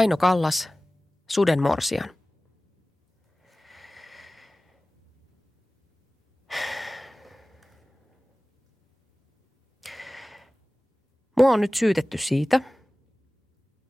Aino Kallas, Suden morsian. Mua on nyt syytetty siitä,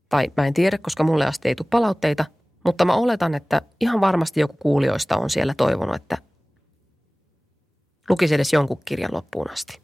tai mä en tiedä, koska mulle asti ei tule palautteita, mutta mä oletan, että ihan varmasti joku kuulijoista on siellä toivonut, että lukisi edes jonkun kirjan loppuun asti.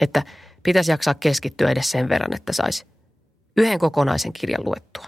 Että pitäisi jaksaa keskittyä edes sen verran, että saisi yhden kokonaisen kirjan luettua.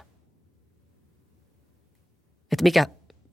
Että mikä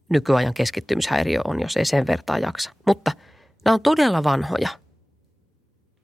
nykyajan keskittymishäiriö on, jos ei sen vertaa jaksa. Mutta nämä on todella vanhoja.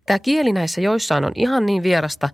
Tämä kieli näissä joissain on ihan niin vierasta,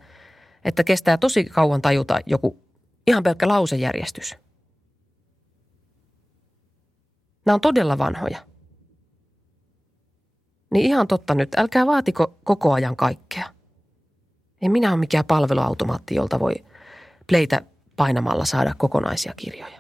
että kestää tosi kauan tajuta joku ihan pelkkä lausejärjestys. Nämä on todella vanhoja. Niin ihan totta nyt, älkää vaatiko koko ajan kaikkea. En minä ole mikään palveluautomaatti, jolta voi pleitä painamalla saada kokonaisia kirjoja.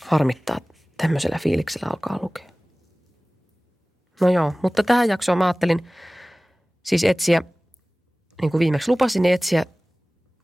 Harmittaa, tämmöisellä fiiliksellä alkaa lukea. No joo, mutta tähän jaksoon mä ajattelin siis etsiä, niin kuin viimeksi lupasin, niin etsiä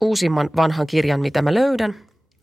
uusimman vanhan kirjan, mitä mä löydän.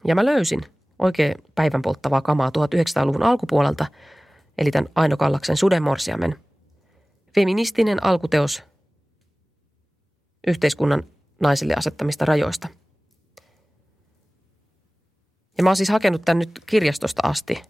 Ja mä löysin oikein päivän polttavaa kamaa 1900-luvun alkupuolelta – eli tämän Aino Kallaksen Sudemorsiamen. Feministinen alkuteos yhteiskunnan naisille asettamista rajoista. Ja mä oon siis hakenut tämän nyt kirjastosta asti,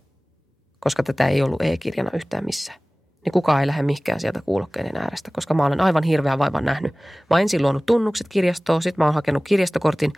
koska tätä ei ollut e-kirjana yhtään missään. Niin kukaan ei lähde mihinkään sieltä kuulokkeiden äärestä, koska mä olen aivan hirveän vaivan nähnyt. Mä oon ensin luonut tunnukset kirjastoon, sitten mä oon hakenut kirjastokortin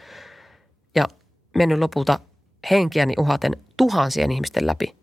ja mennyt lopulta henkiäni uhaten tuhansien ihmisten läpi –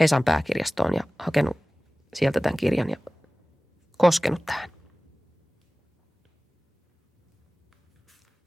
Hesan pääkirjastoon ja hakenut sieltä tämän kirjan ja koskenut tähän.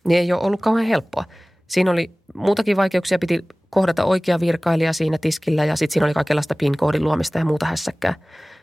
Niin ei ole ollut kauhean helppoa. Siinä oli muutakin vaikeuksia, piti kohdata oikea virkailija siinä tiskillä ja sitten siinä oli kaikenlaista PIN-koodin luomista ja muuta hässäkkää.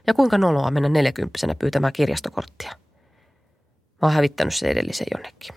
Ja kuinka noloa mennä neljäkymppisenä pyytämään kirjastokorttia. Mä oon hävittänyt se edellisen jonnekin.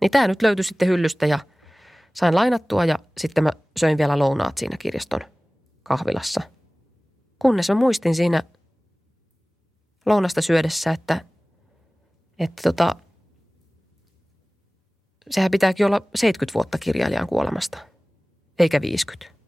Niin tämä nyt löytyi sitten hyllystä ja sain lainattua ja sitten mä söin vielä lounaat siinä kirjaston – kahvilassa. Kunnes mä muistin siinä lounasta syödessä, että, että tota, sehän pitääkin olla 70 vuotta kirjailijan kuolemasta, eikä 50.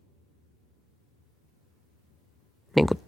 Niin kuin,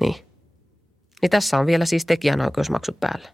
niin. Niin tässä on vielä siis tekijänoikeusmaksut päällä.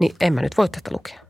Niin en mä nyt voi tätä lukea.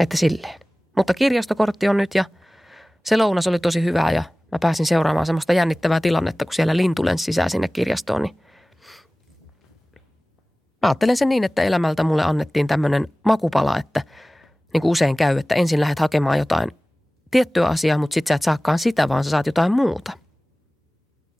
Että silleen. Mutta kirjastokortti on nyt ja se lounas oli tosi hyvää ja mä pääsin seuraamaan semmoista jännittävää tilannetta, kun siellä lintu lensi sisään sinne kirjastoon, niin mä ajattelen sen niin, että elämältä mulle annettiin tämmöinen makupala, että niin kuin usein käy, että ensin lähdet hakemaan jotain tiettyä asiaa, mutta sit sä et saakaan sitä, vaan sä saat jotain muuta.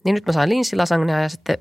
Niin nyt mä sain linssilasagnia ja sitten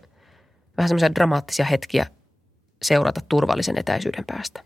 vähän semmoisia dramaattisia hetkiä seurata turvallisen etäisyyden päästä.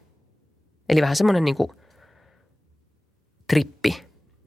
Eli vähän semmoinen niin kuin – trippi,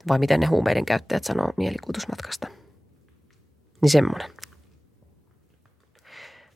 vai miten ne huumeiden käyttäjät sanoo mielikuvitusmatkasta. Niin semmoinen.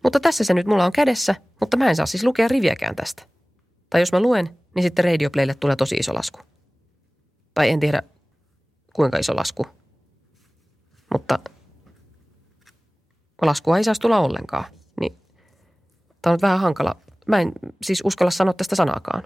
Mutta tässä se nyt mulla on kädessä, mutta mä en saa siis lukea riviäkään tästä. Tai jos mä luen, niin sitten Radioplaylle tulee tosi iso lasku. Tai en tiedä kuinka iso lasku. Mutta laskua ei saisi tulla ollenkaan. Niin tämä on nyt vähän hankala. Mä en siis uskalla sanoa tästä sanaakaan.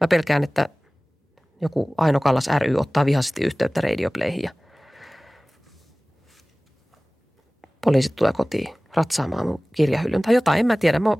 Mä pelkään, että joku Aino Kallas ry ottaa vihaisesti yhteyttä radiopleihin ja poliisit tulee kotiin ratsaamaan mun kirjahyllyn tai jotain. En mä tiedä. Mä,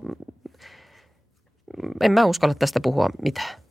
en mä uskalla tästä puhua mitään.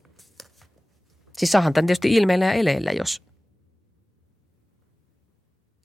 Siis saahan tämän tietysti ilmeillä ja eleillä, jos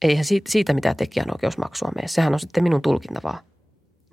eihän siitä, siitä mitään tekijänoikeusmaksua mene. Sehän on sitten minun tulkinta vaan.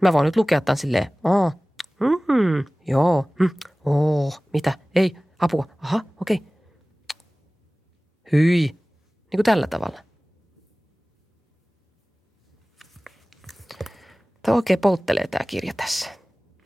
Mä voin nyt lukea tämän silleen, aa, mm, joo, mm, oo, mitä, ei, apua, aha, okei. Okay. Hyi, niin kuin tällä tavalla. Tämä oikein polttelee tämä kirja tässä.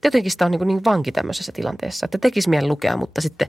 Jotenkin sitä on niin, niin vanki tämmöisessä tilanteessa, että tekisi mieli lukea, mutta sitten,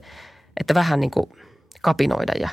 että vähän niin kuin kapinoida ja,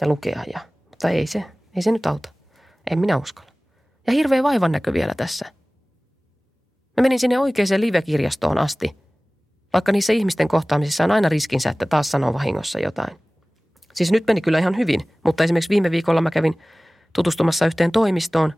ja lukea. Ja, mutta ei se, ei se nyt auta. En minä uskalla. Ja hirveä vaivan näkö vielä tässä. Mä menin sinne oikeaan live-kirjastoon asti, vaikka niissä ihmisten kohtaamisissa on aina riskinsä, että taas sanoo vahingossa jotain. Siis nyt meni kyllä ihan hyvin, mutta esimerkiksi viime viikolla mä kävin tutustumassa yhteen toimistoon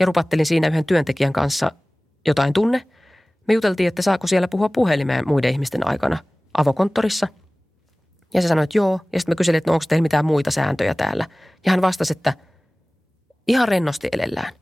ja rupattelin siinä yhden työntekijän kanssa jotain tunne. Me juteltiin, että saako siellä puhua puhelimeen muiden ihmisten aikana avokonttorissa. Ja se sanoi, että joo. Ja sitten mä kyselin, että no onko teillä mitään muita sääntöjä täällä. Ja hän vastasi, että ihan rennosti elellään.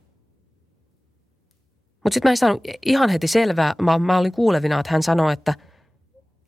Mutta sitten mä en saanut ihan heti selvää. Mä, mä olin kuulevina, että hän sanoi, että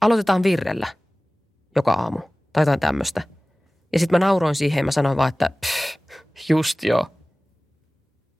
aloitetaan virrellä joka aamu. Tai jotain tämmöistä. Ja sitten mä nauroin siihen ja mä sanoin vaan, että pff, just joo.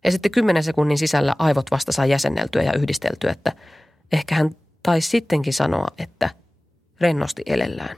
Ja sitten kymmenen sekunnin sisällä aivot vasta saa jäsenneltyä ja yhdisteltyä, että ehkä hän taisi sittenkin sanoa, että rennosti elellään.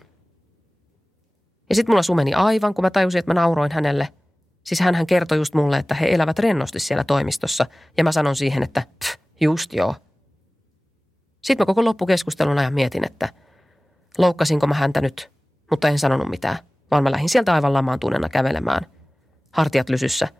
Ja sitten mulla sumeni aivan, kun mä tajusin, että mä nauroin hänelle. Siis hän kertoi just mulle, että he elävät rennosti siellä toimistossa. Ja mä sanon siihen, että just joo. Sitten mä koko loppukeskustelun ajan mietin, että loukkasinko mä häntä nyt, mutta en sanonut mitään. Vaan mä lähdin sieltä aivan lamaantuneena kävelemään. Hartiat lysyssä –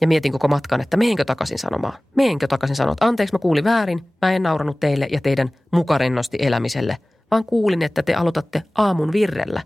ja mietin koko matkan, että mehenkö takaisin sanomaan. Mehenkö takaisin sanoa, että anteeksi mä kuulin väärin, mä en nauranut teille ja teidän mukarennosti elämiselle, vaan kuulin, että te aloitatte aamun virrellä.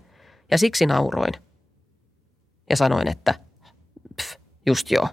Ja siksi nauroin. Ja sanoin, että pff, just joo.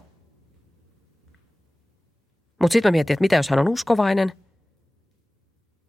Mutta sitten mä mietin, että mitä jos hän on uskovainen,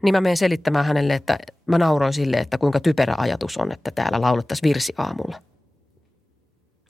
niin mä menen selittämään hänelle, että mä nauroin sille, että kuinka typerä ajatus on, että täällä laulettaisiin virsi aamulla.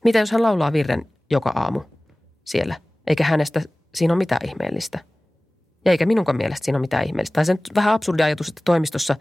Mitä jos hän laulaa virren joka aamu? siellä, eikä hänestä siinä ole mitään ihmeellistä. Ja eikä minunkaan mielestä siinä ole mitään ihmeellistä. Tai se on vähän absurdi ajatus, että toimistossa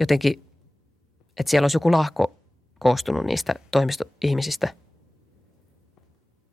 jotenkin, että siellä olisi joku lahko koostunut niistä toimistoihmisistä.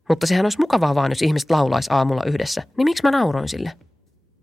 Mutta sehän olisi mukavaa vaan, jos ihmiset laulaisi aamulla yhdessä. Niin miksi mä nauroin sille?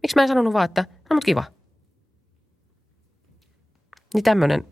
Miksi mä en sanonut vaan, että no mut kiva. Niin tämmöinen,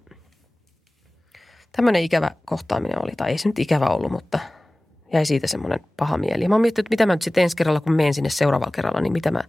tämmöinen ikävä kohtaaminen oli. Tai ei se nyt ikävä ollut, mutta – jäi siitä semmoinen paha mieli. Mä oon miettinyt, että mitä mä nyt sitten ensi kerralla, kun menen sinne seuraavalla kerralla, niin mitä mä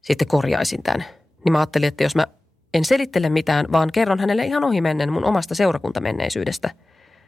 sitten korjaisin tämän. Niin mä ajattelin, että jos mä en selittele mitään, vaan kerron hänelle ihan ohi mennen mun omasta seurakuntamenneisyydestä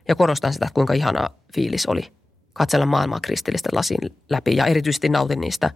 ja korostan sitä, kuinka ihana fiilis oli katsella maailmaa kristillisten lasin läpi ja erityisesti nautin niistä,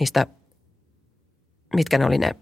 niistä mitkä ne oli ne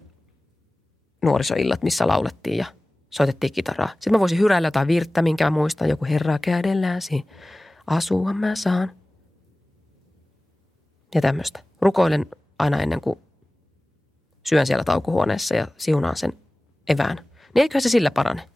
nuorisoillat, missä laulettiin ja soitettiin kitaraa. Sitten mä voisin hyräillä jotain virttä, minkä mä muistan, joku herra kädelläsi asua mä saan. Ja tämmöistä. Rukoilen aina ennen kuin syön siellä taukohuoneessa ja siunaan sen evään. Niin eiköhän se sillä parane.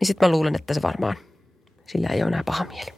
Niin sitten mä luulen, että se varmaan, sillä ei ole enää paha mieli.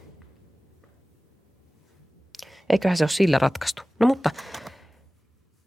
Eiköhän se ole sillä ratkaistu. No mutta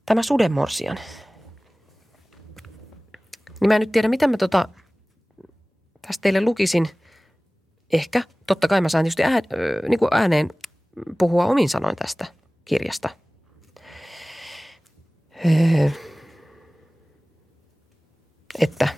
tämä sudenmorsian. Niin mä en nyt tiedä, mitä mä tota, tästä teille lukisin – ehkä, totta kai mä saan just ää, niin kuin ääneen puhua omin sanoin tästä kirjasta. Öö, että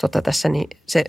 tota tässä niin se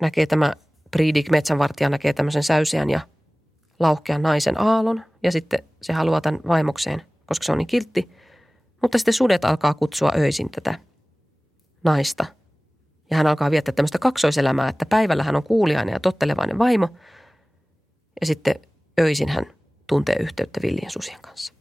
näkee tämä Priidik metsänvartija näkee tämmöisen säyseän ja lauhkean naisen aallon ja sitten se haluaa tämän vaimokseen, koska se on niin kiltti. Mutta sitten sudet alkaa kutsua öisin tätä naista – ja hän alkaa viettää tämmöistä kaksoiselämää, että päivällä hän on kuuliainen ja tottelevainen vaimo. Ja sitten öisin hän tuntee yhteyttä villien susien kanssa.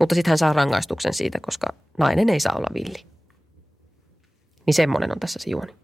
Mutta sitten hän saa rangaistuksen siitä, koska nainen ei saa olla villi. Niin semmoinen on tässä se juoni.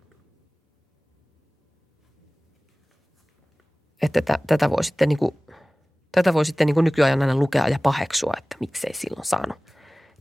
Että tätä, tätä voi sitten, niin kuin, tätä voi sitten niin kuin nykyajan aina lukea ja paheksua, että miksei silloin saanut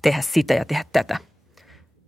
tehdä sitä ja tehdä tätä.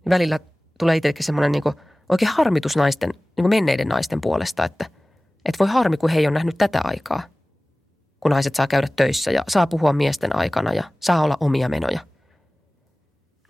Välillä tulee itsellekin semmoinen niin oikein harmitus naisten, niin menneiden naisten puolesta, että, että voi harmi, kun he ei ole nähnyt tätä aikaa. Kun naiset saa käydä töissä ja saa puhua miesten aikana ja saa olla omia menoja.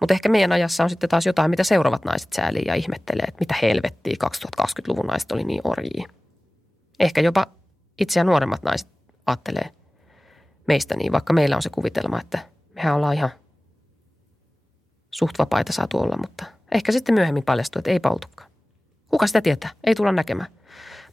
Mutta ehkä meidän ajassa on sitten taas jotain, mitä seuraavat naiset säälii ja ihmettelee, että mitä helvettiä 2020-luvun naiset oli niin orjia. Ehkä jopa itseä nuoremmat naiset ajattelee. meistä niin, vaikka meillä on se kuvitelma, että mehän ollaan ihan suht vapaita saatu olla, mutta ehkä sitten myöhemmin paljastuu, että ei pautukaan. Kuka sitä tietää? Ei tulla näkemään.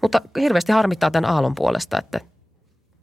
Mutta hirveästi harmittaa tämän aallon puolesta, että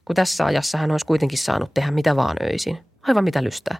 kun tässä ajassa hän olisi kuitenkin saanut tehdä mitä vaan öisin. Aivan mitä lystää.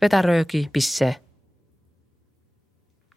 Vetää rööki, pissee,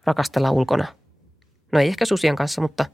rakastella ulkona. No ei ehkä susien kanssa, mutta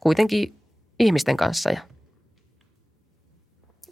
kuitenkin ihmisten kanssa ja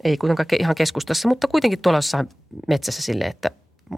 ei kuitenkaan ihan keskustassa, mutta kuitenkin tuolla jossain metsässä silleen, että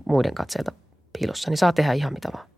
muiden katseilta piilossa, niin saa tehdä ihan mitä vaan.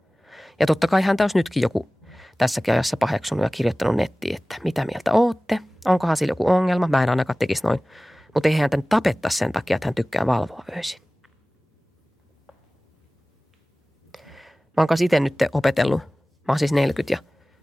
Ja totta kai hän olisi nytkin joku tässäkin ajassa paheksunut ja kirjoittanut nettiin, että mitä mieltä ootte, onkohan sillä joku ongelma. Mä en ainakaan tekisi noin, mutta ei häntä tapetta sen takia, että hän tykkää valvoa öisin. Mä oon kanssa itse nyt opetellut, mä oon siis 40 ja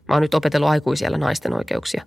mä oon nyt opetellut aikuisiellä naisten oikeuksia.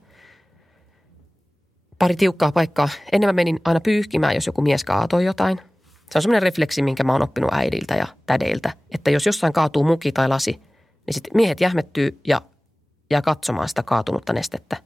Pari tiukkaa paikkaa. Ennen mä menin aina pyyhkimään, jos joku mies kaatoi jotain. Se on semmoinen refleksi, minkä mä oon oppinut äidiltä ja tädeiltä, että jos jossain kaatuu muki tai lasi, niin sitten miehet jähmettyy ja jää katsomaan sitä kaatunutta nestettä.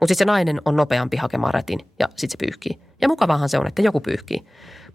Mutta sitten se nainen on nopeampi hakemaan rätin ja sitten se pyyhkii. Ja mukavahan se on, että joku pyyhkii.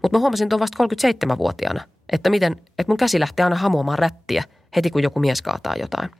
Mutta mä huomasin tuon vasta 37-vuotiaana, että miten, että mun käsi lähtee aina hamuamaan rättiä heti kun joku mies kaataa jotain.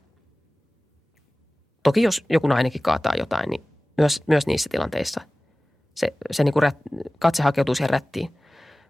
Toki jos joku nainenkin kaataa jotain, niin myös, myös niissä tilanteissa se, se niin kuin rät, katse hakeutuu siihen rättiin.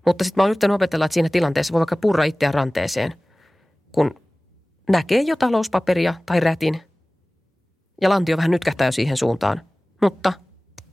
Mutta sitten mä oon yrittänyt opetella, että siinä tilanteessa voi vaikka purra itseään ranteeseen, kun näkee jo talouspaperia tai rätin ja lantio vähän nytkähtää jo siihen suuntaan, mutta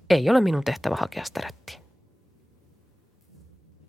ei ole minun tehtävä hakea sitä rättiä.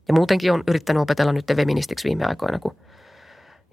Ja muutenkin on yrittänyt opetella nyt feministiksi viime aikoina, kun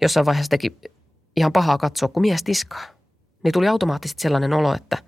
jossain vaiheessa teki ihan pahaa katsoa, kun mies tiskaa. Niin tuli automaattisesti sellainen olo, että,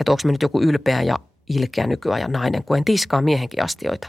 että onko me nyt joku ylpeä ja ilkeä nykyajan nainen, kun en tiskaa miehenkin astioita.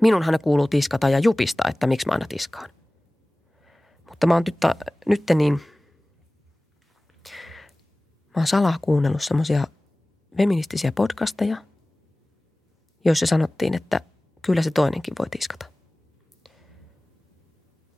Minunhan ne kuuluu tiskata ja jupista, että miksi mä aina tiskaan. Mutta mä oon nyt, nyt niin, mä oon salaa kuunnellut semmoisia feministisiä podcasteja, joissa sanottiin, että kyllä se toinenkin voi tiskata.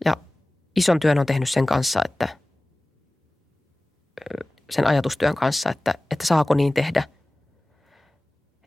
Ja ison työn on tehnyt sen kanssa, että sen ajatustyön kanssa, että, että saako niin tehdä,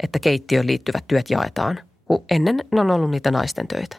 että keittiöön liittyvät työt jaetaan, kun ennen ne on ollut niitä naisten töitä.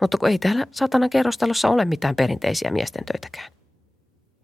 Mutta kun ei täällä satana kerrostalossa ole mitään perinteisiä miesten töitäkään.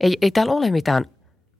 Ei, ei täällä ole mitään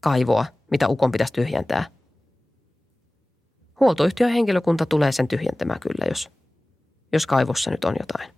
kaivoa, mitä ukon pitäisi tyhjentää. Huoltoyhtiön henkilökunta tulee sen tyhjentämään kyllä, jos, jos kaivossa nyt on jotain.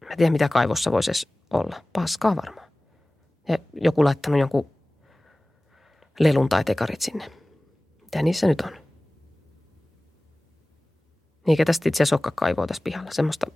Mä en tiedä, mitä kaivossa voisi edes olla. Paskaa varmaan. Ja joku laittanut jonkun lelun tai tekarit sinne. Mitä niissä nyt on? Eikä tästä itse asiassa kaivoa tässä pihalla. Semmoista,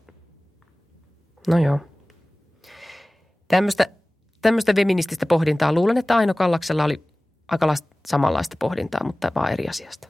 no joo. Tämmöistä, tämmöistä feminististä pohdintaa. Luulen, että Aino Kallaksella oli aika samanlaista pohdintaa, mutta vaan eri asiasta.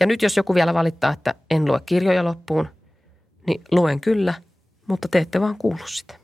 Ja nyt jos joku vielä valittaa, että en lue kirjoja loppuun, niin luen kyllä, mutta te ette vaan kuulu sitä.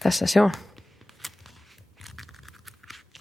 Tässä se on.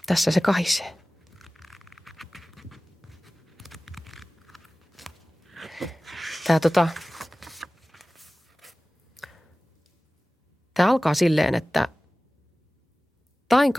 Tässä se kahisee. Tämä tota, Tämä alkaa silleen, että tain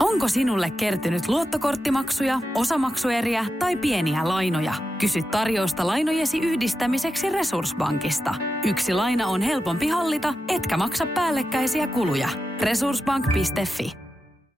Onko sinulle kertynyt luottokorttimaksuja, osamaksueriä tai pieniä lainoja? Kysy tarjousta lainojesi yhdistämiseksi Resurssbankista. Yksi laina on helpompi hallita, etkä maksa päällekkäisiä kuluja. Resurssbank.fi